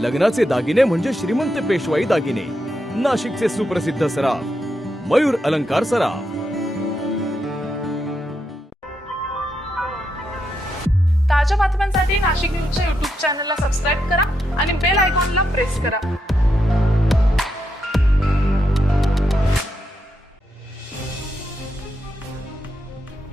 लग्नाचे दागिने म्हणजे श्रीमंत पेशवाई दागिने. नाशिकचे सुप्रसिद्ध सराफ मयूर अलंकार सराफ. ताज्या बातम्यांसाठी नाशिक न्यूजच्या युट्यूब चॅनलला सबस्क्राईब करा आणि बेल आयकॉनला प्रेस करा.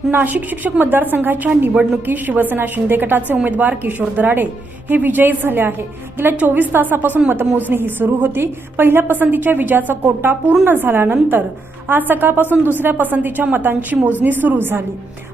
नाशिक शिक्षक मतदारसंघाच्या निवडणुकीत शिवसेना शिंदे गटाचे उमेदवार किशोर दराडे हे विजयी झाले आहे. गेल्या चोवीस तासापासून मतमोजणी ही सुरू होती. पहिल्या पसंतीच्या विजयाचा कोटा पूर्ण झाल्यानंतर आज सकाळपासून दुसऱ्या पसंतीच्या मतांची मोजणी सुरू झाली.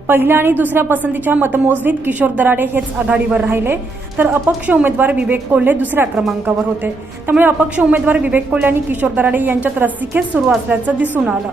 पहिल्या आणि दुसऱ्या पसंतीच्या मतमोजणीत किशोर दराडे हेच आघाडीवर राहिले. तर अपक्ष उमेदवार विवेक कोल्हे दुसऱ्या क्रमांकावर होते. त्यामुळे अपक्ष उमेदवार विवेक कोल्हे आणि किशोर दराडे यांच्यात रस्सीखेच सुरू असल्याचं दिसून आलं.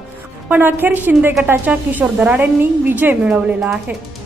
पण अखेर शिंदे गटाच्या किशोर दराडेंनी विजय मिळवलेला आहे.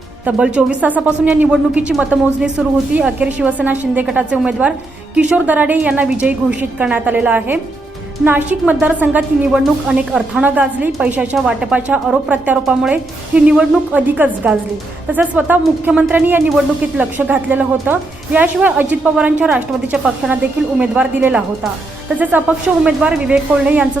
तब्बल चोवीस तासापासून या निवडणुकीची मतमोजणी सुरू होती. अखेर शिवसेना शिंदे गटाचे उमेदवार किशोर दराडे यांना विजयी घोषित करण्यात आलेला आहे. नाशिक मतदारसंघात ही निवडणूक अनेक अर्थानं गाजली. पैशाच्या वाटपाच्या आरोप प्रत्यारोपामुळे ही निवडणूक अधिकच गाजली. तसंच स्वतः मुख्यमंत्र्यांनी या निवडणुकीत लक्ष घातलेलं होतं. याशिवाय अजित पवारांच्या राष्ट्रवादीच्या पक्षांना देखील उमेदवार दिलेला होता. तसेच अपक्ष उमेदवार विवेक कोल्हे यांचं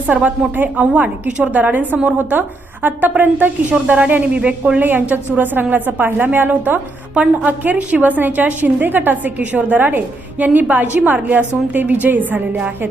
सर्वात मोठे आव्हान किशोर दराडेंसमोर होतं. आतापर्यंत किशोर दराडे आणि विवेक कोल्हे यांच्यात चुरस रंगल्याचं पाहायला मिळालं होतं. पण अखेर शिवसेनेच्या शिंदे गटाचे किशोर दराडे यांनी बाजी मारली असून ते विजयी झालेले आहेत.